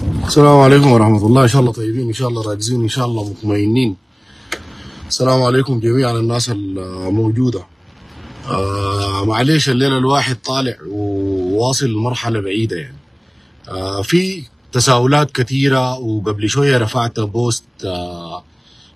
السلام عليكم ورحمة الله. إن شاء الله طيبين إن شاء الله راكزين إن شاء الله مطمئنين. السلام عليكم جميعا الناس الموجودة. آه معليش الليلة الواحد طالع وواصل مرحلة بعيدة يعني. آه في تساؤلات كثيرة وقبل شوية رفعت بوست آه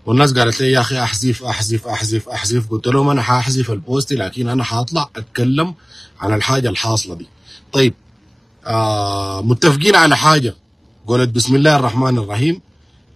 والناس قالت لي يا أخي أحذف أحذف أحذف أحذف. قلت لهم أنا حأحذف البوست لكن أنا حأطلع أتكلم عن الحاجة الحاصلة دي. طيب آه متفقين على حاجة. قولت بسم الله الرحمن الرحيم.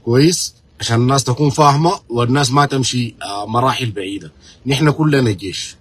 كويس؟ عشان الناس تكون فاهمة والناس ما تمشي آه مراحل بعيدة. نحن كلنا جيش.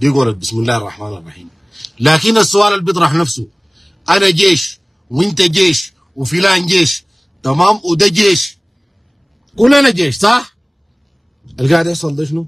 دي قولت بسم الله الرحمن الرحيم. لكن السؤال اللي بيطرح نفسه أنا جيش وإنت جيش وفلان جيش تمام؟ وده جيش. كلنا جيش صح؟ اللي قاعد يحصل ده شنو؟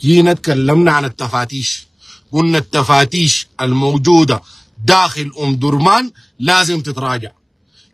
جينا تكلمنا عن التفاتيش. قلنا التفاتيش الموجودة داخل أم درمان لازم تتراجع.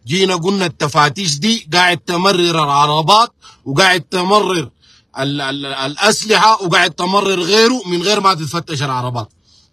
جينا قلنا التفاتيش دي قاعد تمرر العربات وقاعد تمرر ال ال الأسلحة وقاعد تمرر غيره من غير ما تتفتش العربات.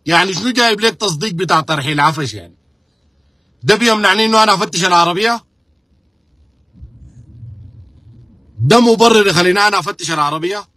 يعني شنو جايب لك تصديق بتاع ترحيل عفش يعني؟ ده بيمنعني إنه أنا أفتش العربية؟ ده مبرر يخليني أنا أفتش العربية؟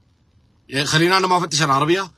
يخليني أنا ما أفتش العربية؟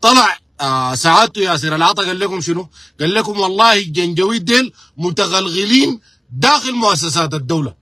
طلع آه سعادته ياسر. العطا قال لكم شنو؟ قال لكم والله الجنجويد ديل متغلغلين داخل مؤسسات الدولة.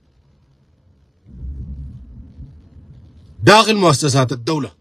داخل مؤسسات الدولة.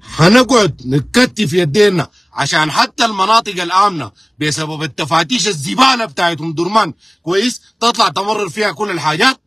حنقعد نكتف يدينا عشان حتى المناطق الآمنة بسبب التفاتيش الزبالة بتاعتهم. درمان كويس؟ تطلع تمرر فيها كل الحاجات؟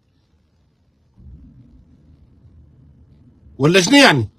ولا شنو يعني؟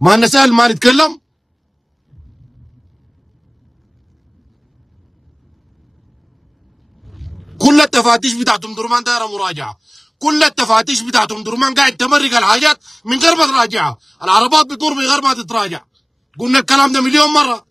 ما نسأل ما نتكلم؟ كل التفاتيش بتاعتهم درمان دايرة مراجعة. كل التفاتيش بتاعتهم درمان قاعد تمرق الحاجات من غير ما تراجعها. العربات بتدور من غير ما تتراجع. قلنا الكلام ده مليون مرة.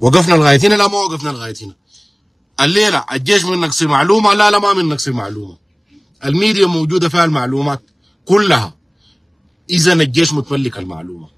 وقفنا لغايه هنا لا ما وقفنا لغايه هنا الليلة الجيش من نقص معلومة لا لا ما من نقص معلومة. الميديا موجودة فيها المعلومات كلها. إذا الجيش متملك المعلومة.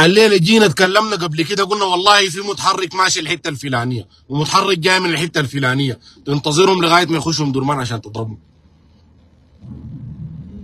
الليلة جينا تكلمنا قبل كده قلنا والله في متحرك ماشي الحتة الفلانية ومتحرك جاي من الحتة الفلانية. تنتظرهم لغاية ما يخشوا درمان عشان تضربهم.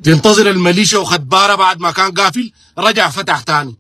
تنتظر الميليشيا وخدبارة بعد ما كان قافل رجع فتح تاني.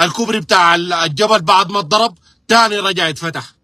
الكوبري بتاع الجبل بعد ما اتضرب تاني رجع يتفتح.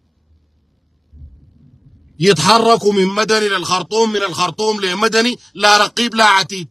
يتحركوا من مدني للخرطوم من الخرطوم لمدني لا رقيب لا عتيد.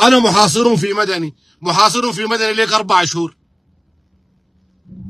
أنا محاصرهم في مدني محاصرهم في مدني ليك أربع شهور.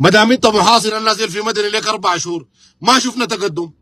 ما دام أنت محاصر النازل في مدني ليك أربع شهور. ما شفنا تقدم.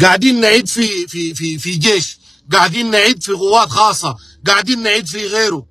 قاعدين نعيد في في في في جيش. قاعدين نعيد في قوات خاصة. قاعدين نعيد في غيره.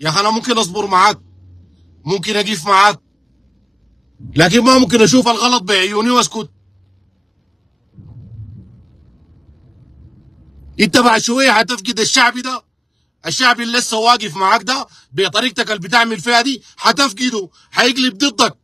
يا أخي أنا ممكن أصبر معاك. ممكن اقف معاك. لكن ما ممكن أشوف الغلط بعيوني وأسكت. أنت بعد شوية حتفقد الشعب ده. الشعب اللي لسه واقف معاك ده بطريقتك اللي بتعمل فيها دي حتفقده. حيقلب ضدك.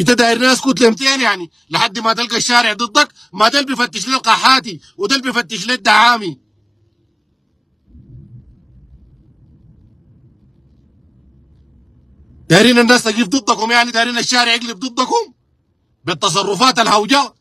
انت داير ناس كتلمتين يعني لحد ما تلقى الشارع ضدك ما اللي بيفتش لي القحاتي وده بيفتش لي الدعامي دايرين الناس تقف ضدكم يعني؟ دايرين الشارع يقلب ضدكم؟ بالتصرفات الهوجاء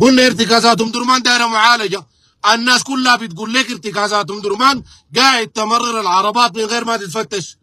قلنا ارتكازات ام درمان دايرة معالجة. الناس كلها بتقول لك ارتكازات ام درمان. قاعد تمرر العربات من غير ما تتفتش.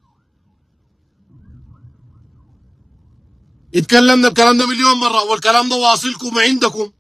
اتكلمنا الكلام ده مليون مرة والكلام ده واصلكم عندكم.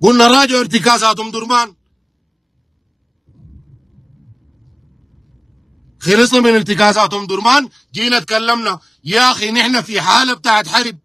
قلنا راجعوا ارتكازات ام درمان. خلصنا من ارتكازات ام درمان جينا تكلمنا يا أخي نحن في حالة بتاعت حرب.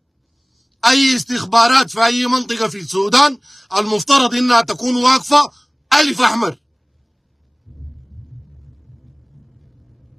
أي استخبارات في أي منطقة في السودان المفترض إنها تكون واقفة ألف أحمر.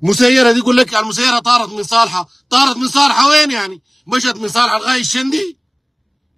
مسيرة دي يقول لك المسيرة طارت من صالحة. طارت من صالحة وين يعني؟ مشت من صالحه لغايه الشندي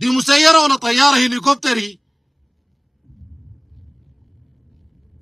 دي؟ مسيرة ولا طيارة هليكوبتر هي؟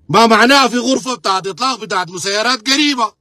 ما معناها في غرفة بتاعت إطلاق بتاعت مسيرات قريبة.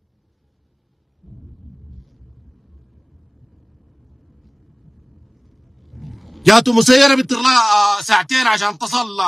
جاته مسيرة بتطلع ساعتين عشان تصل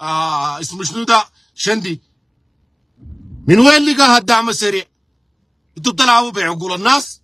آه اسمه شنو ده؟ شندي من وين لقاها الدعم السريع؟ أنتوا بتلعبوا بعقول الناس؟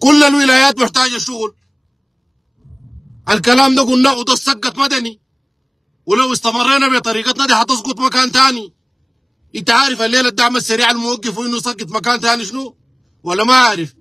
كل الولايات محتاجة شغل. الكلام ده قلنا وده سقط مدني. ولو استمرينا بطريقتنا دي حتسقط مكان تاني. انت عارف الليلة الدعم السريع الموقف وانه سقط مكان تاني شنو؟ ولا ما عارف؟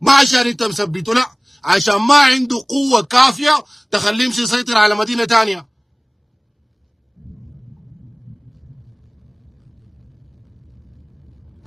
ما عشان انت مثبته لا. عشان ما عنده قوة كافية تخليه يمشي يسيطر على مدينة تانية.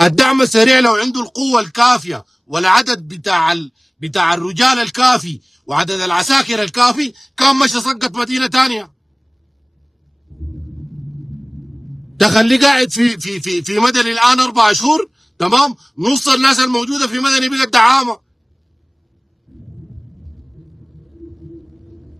الدعم السريع لو عنده القوة الكافية والعدد بتاع ال... بتاع الرجال الكافي وعدد العساكر الكافي كان مشى سقط مدينة ثانية تخليه قاعد في في في في مدني الآن أربع شهور تمام؟ نص الناس الموجودة في مدني بقت دعامة.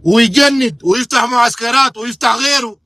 ويجند ويفتح معسكرات ويفتح غيره.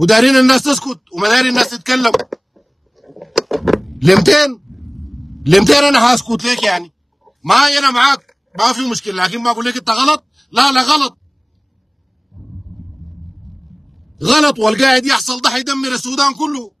ودارين الناس تسكت وما الناس تتكلم. لمتين؟ لمتين أنا هسكت ليك يعني. ما أنا معاك. ما في مشكلة. لكن ما أقول لك أنت غلط؟ لا لا غلط. غلط والقاعد يحصل ده حيدمر السودان كله.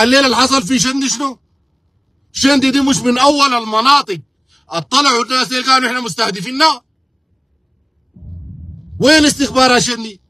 الليلة اللي حصل في شندي شنو؟ شندي دي مش من أول المناطق. اطلعوا الناس اللي كانوا إحنا مستهدفينها. وين استخبارات شندي؟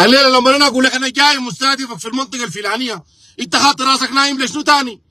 الليلة لما أنا أقول لك أنا جاي مستهدفك في المنطقة الفلانية أنت خاطر راسك نايم لشنو تاني؟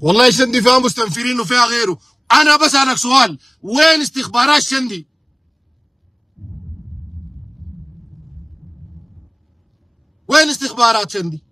والله شندي فيها مستنفرين وفيها غيره أنا بسالك سؤال وين استخبارات شندي؟ وين استخبارات شندي؟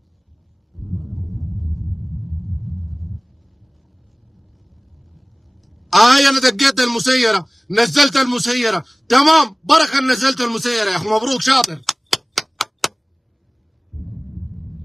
آه أنا دقيت المسيرة نزلت المسيرة. تمام بركة نزلت المسيرة يا أخي مبروك شاطر.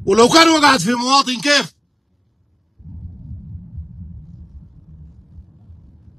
ولو كان وقعت في مواطن كيف؟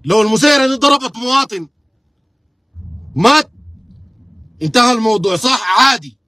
لو المسيرة دي ضربت مواطن مات انتهى الموضوع صح؟ عادي.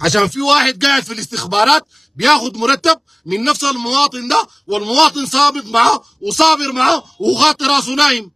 عشان في واحد قاعد في الاستخبارات بياخد مرتب من نفس المواطن ده والمواطن صابر معاه وصابر معاه وغاطي راسه نايم.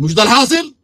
مش ده الحاصل؟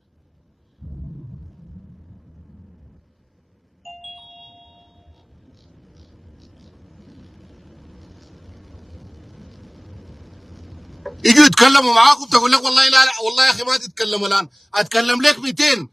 يجوا يتكلموا معاكم تقول لك والله لا لا والله يا أخي ما تتكلم الآن. أتكلم لك 200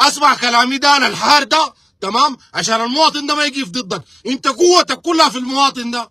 أسمع كلامي ده أنا الحار ده تمام؟ عشان المواطن ده ما يقف ضدك. انت قوتك كلها في المواطن ده.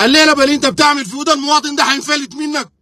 الليلة بل انت بتعمل فيه ده المواطن ده حينفلت منك.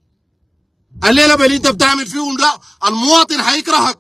الليلة بل انت بتعمل فيه ده المواطن حيكرهك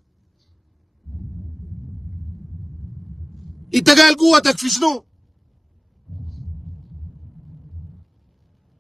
انت قال قوتك في شنو؟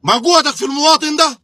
ما قوتك في المواطن ده؟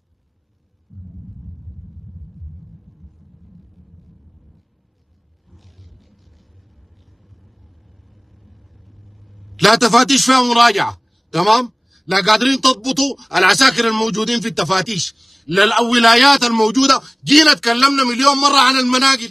لا تفاتيش فيها مراجعة تمام؟ لا قادرين تضبطوا العساكر الموجودين في التفاتيش. للولايات الموجودة جينا تكلمنا مليون مرة عن المناقل.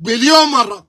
مليون مرة.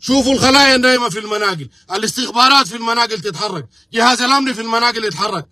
شوفوا الخلايا النايمة في المناقل الاستخبارات في المناقل تتحرك جهاز الأمن في المناقل يتحرك.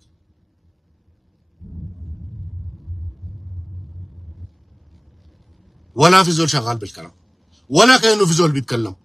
ولا في زول شغال بالكلام ولا كأنه في زول بيتكلم.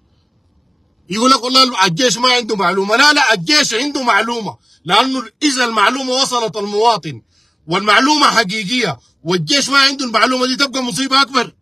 يقول لك والله الجيش ما عنده معلومة. لا لا الجيش عنده معلومة. لأنه إذا المعلومة وصلت المواطن والمعلومة حقيقية والجيش ما عنده المعلومة دي تبقى مصيبة أكبر.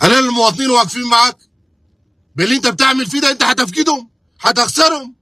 هل المواطنين واقفين معاك؟ باللي أنت بتعمل فيه ده أنت حتفقدهم حتخسرهم.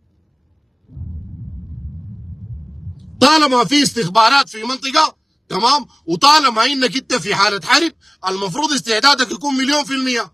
طالما في استخبارات في منطقة تمام؟ وطالما إنك أنت في حالة حرب المفروض استعدادك يكون مليون في المية.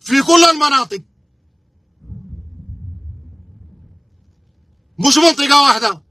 في كل المناطق. مش منطقة واحدة.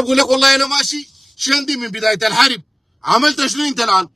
بقول لك والله أنا ماشي شندي من بداية الحرب. عملت شنو أنت الآن؟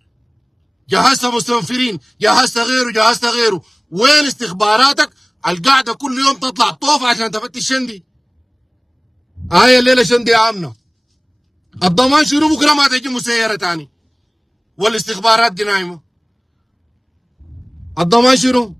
جهزت مستنفرين جهزت غيره جهزت غيره. وين استخباراتك؟ القاعدة كل يوم تطلع طوف عشان تفتش شندي هاي الليلة شندي عامنا الضمان شنو بكرة ما تجي مسيرة تاني. والاستخبارات دي نايمة. الضمان شنو؟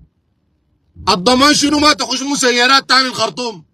الضمان شنو ما تخش مسيرات تاني الخرطوم.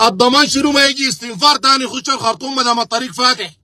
الضمان شنو ما يجي استنفار تاني يخش الخرطوم ما دام الطريق فاتح.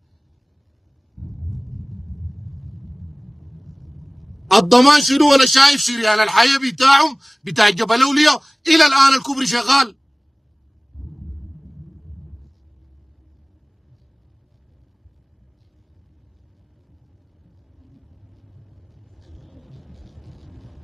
الضمان شنو؟ أنا شايف شريان الحياة بتاعهم بتاع جبل اولياء إلى الآن الكوبري شغال.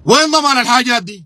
وين ضمان الحاجات دي؟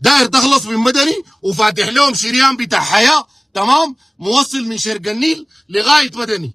داير تخلص من مدني وفاتح لهم شريان بتاع حياة تمام؟ موصل من شرق النيل لغاية مدني.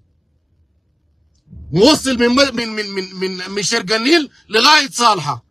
موصل من من من من من, شرق النيل لغاية صالحة.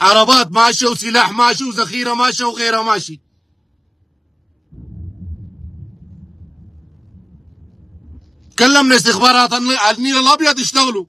عربات ماشيه وسلاح ماشي وذخيره ماشيه وغيرها ماشي. كلمنا استخبارات النيل الأبيض يشتغلوا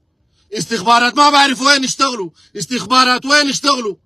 استخبارات ما بعرف وين يشتغلوا استخبارات وين يشتغلوا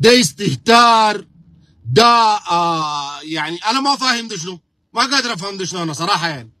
ده استهتار ده آه يعني أنا ما فاهم ده شنو. ما قادر افهم ده شنو أنا صراحة يعني.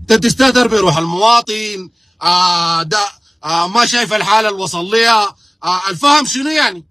أنت تستهتر بروح المواطن آه ده آه ما شايف الحالة اللي وصل لها آه الفهم شنو يعني؟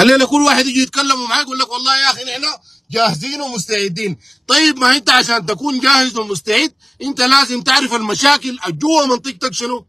الليلة كل واحد يجي يتكلم معاك يقول لك والله يا أخي نحن جاهزين ومستعدين. طيب ما انت عشان تكون جاهز ومستعد انت لازم تعرف المشاكل جوا منطقتك شنو؟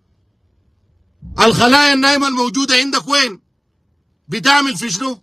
الخلايا النايمة الموجودة عندك وين؟ بتعمل في شنو؟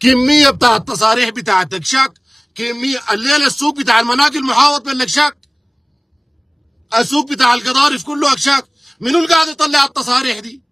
كمية بتاع التصاريح بتاع التكشاك كمية الليلة السوق بتاع المناقل محاوط بالاكشاك السوق بتاع القضارف كله اكشاك. منو اللي قاعد يطلع التصاريح دي؟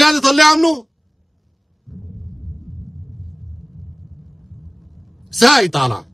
قاعد يطلعها منو؟ ساي طالع.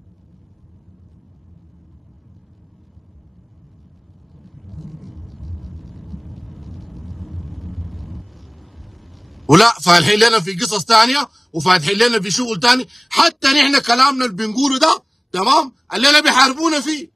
ولا فالحين لنا في قصص تانية وفاتحين لنا في شغل تاني. حتى نحن كلامنا اللي بنقوله ده تمام؟ الليلة بيحاربونا فيه.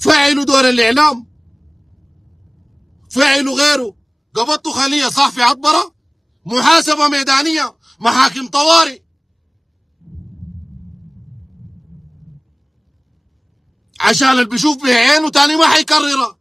فعلوا دور الإعلام. فعلوا غيره. قبضتوا خلية صح في عطبره محاسبة ميدانية. محاكم طوارئ. عشان اللي بيشوف بعينه تاني ما حيكررها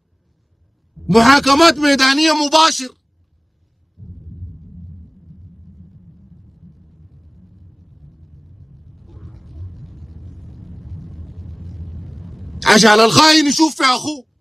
محاكمات ميدانية مباشر. عشان الخاين يشوف في أخوه.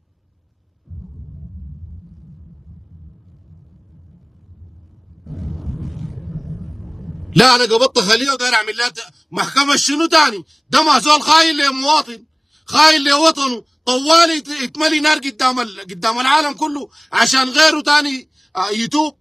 لا أنا قبضت خليه وداير أعمل لها محكمة شنو تاني؟ ده ما زول خاين لمواطن خاين لوطنه طوالي يتملي نار قدام قدام العالم كله عشان غيره تاني يتوب.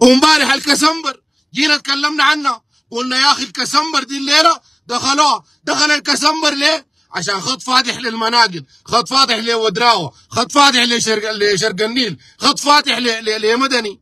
وامبارح الكسمبر جينا تكلمنا عنها قلنا يا أخي الكسمبر دي الليلة دخلوها. دخل الكسمبر ليه؟ عشان خط فاتح للمناقل خط فاتح لودراوه خط فاتح لشرق لشرق النيل خط فاتح لمدني.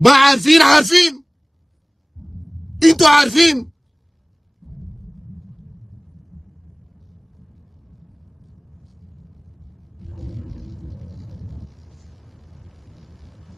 ما عارفين عارفين. أنتوا عارفين.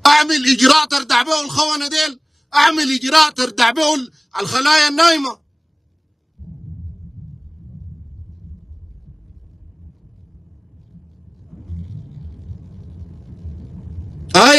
اعمل اجراء تردع به الخونة ديل. اعمل اجراء تردع به الخلايا النايمة.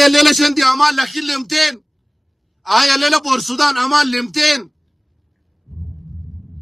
الليلة شندي أمان لكن ل 200 آية الليلة بور السودان أمان ل 200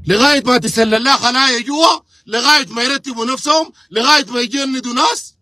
لغاية ما تسلل لها خلايا جوا لغاية ما يرتبوا نفسهم لغاية ما يجندوا ناس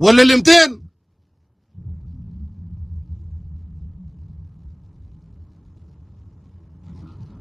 ولا 200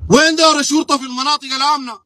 وين دور الشرطة في المناطق الآمنة؟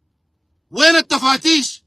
وين التفاتيش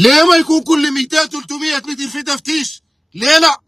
ليه ما يكون كل 200 300 متر في تفتيش. ليه لا.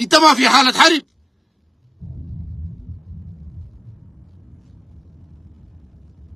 انت ما في حالة حرب.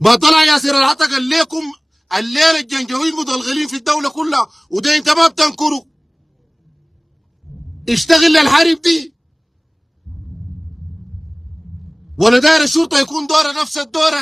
ما طلع ياسر العطا قال لكم الليلة الجنجويد مدلغلين في الدولة كلها وده انت ما بتنكره. اشتغل للحرب دي. ولا داير الشرطة يكون دوره نفس الدور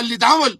اللي اتعمل.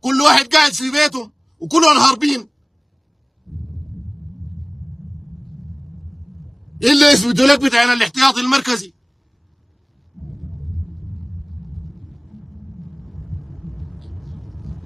كل واحد قاعد في بيته وكلهم هاربين. إلا يثبتوا لك بتاعنا الاحتياطي المركزي.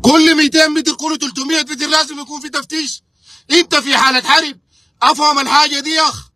كل 200 متر كل 300 متر لازم يكون في تفتيش. إنت في حالة حرب. أفهم الحاجة دي يا أخ.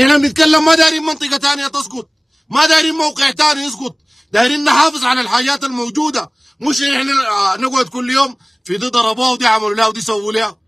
إحنا بنتكلم ما دارين منطقة ثانية تسقط. ما دارين موقع ثاني يسقط. دايرين نحافظ على الحاجات الموجودة. مش إحنا نقعد كل يوم في دي ضربوها ودي عملوا لها ودي سووا لها.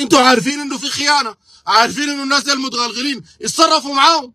أنتوا عارفين انه في خيانة عارفين انه الناس المتغلغلين اتصرفوا معاهم.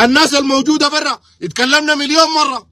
الناس الموجودة برا اتكلمنا مليون مرة.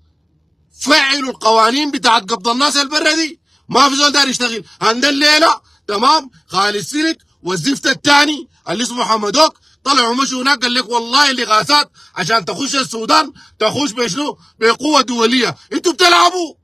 فعلوا القوانين بتاعت قبض الناس البرا دي. ما في زول داير يشتغل. عند الليلة تمام؟ خالد سلك والزفت الثاني اللي اسمه حمدوك طلعوا مشوا هناك قال لك والله الاغاثات عشان تخش السودان تخش بشنو؟ بقوة دولية. أنتوا بتلعبوا.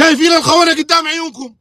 شايفين الخونة قدام عيونكم.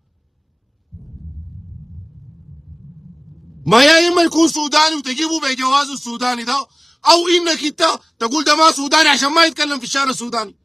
ما يا إما يكون سوداني وتجيبه بجوازه السوداني ده أو إنك أنت تقول ده ما سوداني عشان ما يتكلم في الشارع السوداني.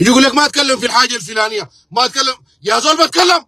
يقول لك ما أتكلم في الحاجة الفلانية. ما أتكلم. يا زول بتكلم.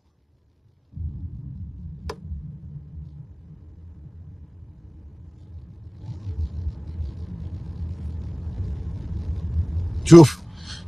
شوف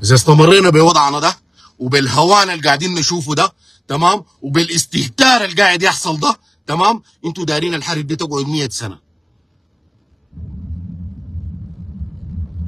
إذا استمرينا بوضعنا ده وبالهوان اللي قاعدين نشوفه ده تمام؟ وبالاستهتار اللي قاعد يحصل ده تمام؟ أنتوا دارين الحرب دي تقعد 100 سنة.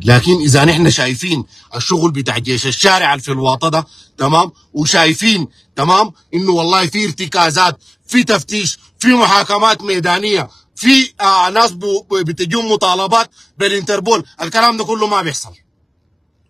لكن إذا نحن شايفين الشغل بتاع جيش الشارع في الواطة ده تمام؟ وشايفين تمام؟ إنه والله في ارتكازات في تفتيش في محاكمات ميدانية في آه ناس بتجون مطالبات بالإنتربول الكلام ده كله ما بيحصل.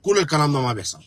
كل الكلام ده ما بيحصل.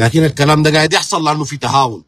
لكن الكلام ده قاعد يحصل لأنه في تهاون.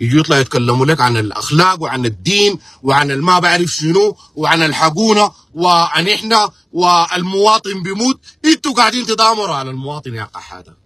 يجوا يطلعوا يتكلموا لك عن الأخلاق وعن الدين وعن الما بعرف شنو وعن الحقونا وعن إحنا والمواطن بيموت. إنتوا قاعدين تدامروا على المواطن يا قحادة.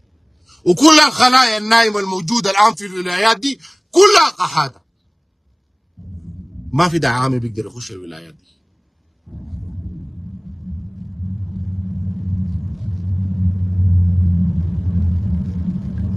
وكل الخلايا النايمة الموجودة الآن في الولايات دي كلها قحادة. ما في دعامي بيقدر يخش الولايات دي.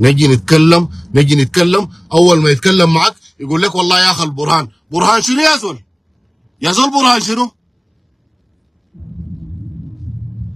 نجي نتكلم نجي نتكلم أول ما يتكلم معك يقول لك والله يا أخي البرهان برهان شنو يا زول؟ يا زول برهان شنو؟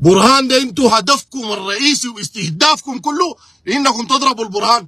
برهان ده أنتوا هدفكم الرئيسي واستهدافكم كله إنكم تضربوا البرهان.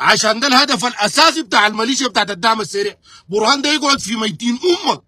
عشان ده الهدف الأساسي بتاع الميليشيا بتاعت الدعم السريع. برهان ده يقعد في ميتين أمك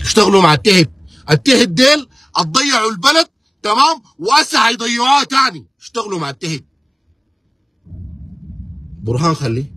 اشتغلوا مع التهب التهب ديل هتضيعوا البلد تمام؟ وهسه هيضيعوها تاني. اشتغلوا مع التهب برهان خليه.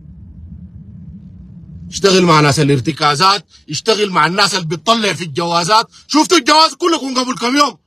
اشتغل مع ناس الارتكازات اشتغل مع الناس اللي بتطلع في الجوازات. شفتوا الجواز كلكم قبل كم يوم؟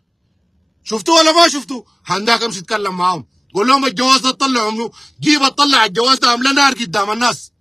شفتوا ولا ما شفتوا؟ هنداك امشي اتكلم معاهم. قول لهم الجواز ده تطلعوا منه جيب اطلع الجواز ده املا نار قدام الناس.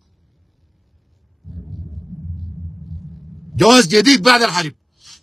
جواز جديد بعد الحرب.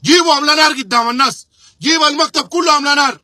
جيبوا املا نار قدام الناس. جيب المكتب كله املا نار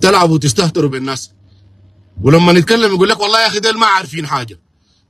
تلعبوا وتستهتروا بالناس. ولما نتكلم يقول لك والله يا أخي ديل ما عارفين حاجة.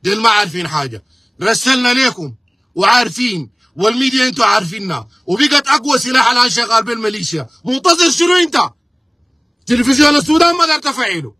ديل ما عارفين حاجة. رسلنا ليكم وعارفين والميديا أنتوا عارفينها وبقت أقوى سلاح الآن شغال بالميليشيا. منتظر شنو انت؟ تلفزيون السودان ما قدرت تفعله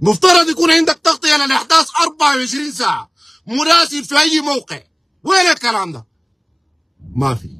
مفترض يكون عندك تغطية للأحداث 24 ساعة. مراسل في أي موقع. وين الكلام ده؟ ما في.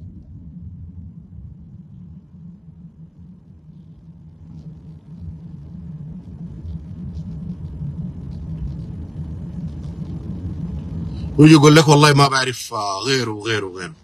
ويجي يقول لك والله ما بعرف آه، غيره وغيره وغيره.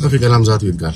ما في كلام ذاته يتقال.